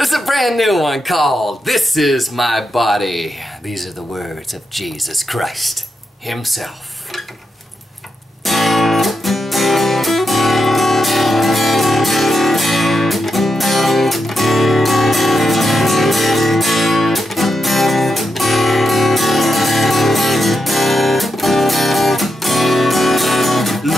It's a brand new one called This Is My Body. These are the words of Jesus Christ Himself.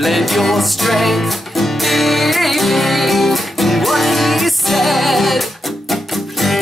lend your strength in what he said.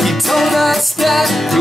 He told us that.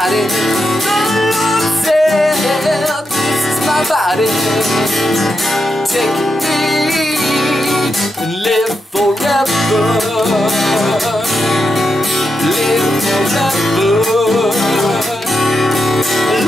body. Said, this is my body. Take me and live forever. Live forever.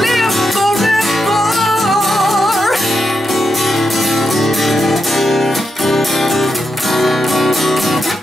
Live forever.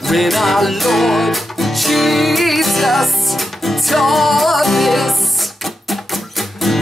When our Lord Jesus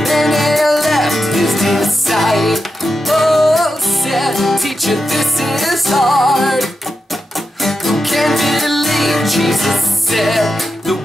then left his oh, said, this is hard. Who can believe Jesus said the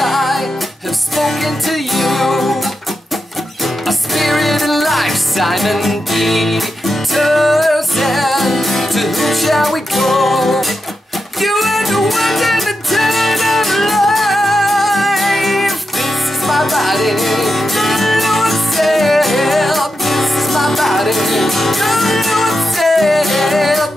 I have spoken to you? A spirit and life, Simon Peter. Yeah.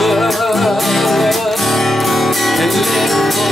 love and let go.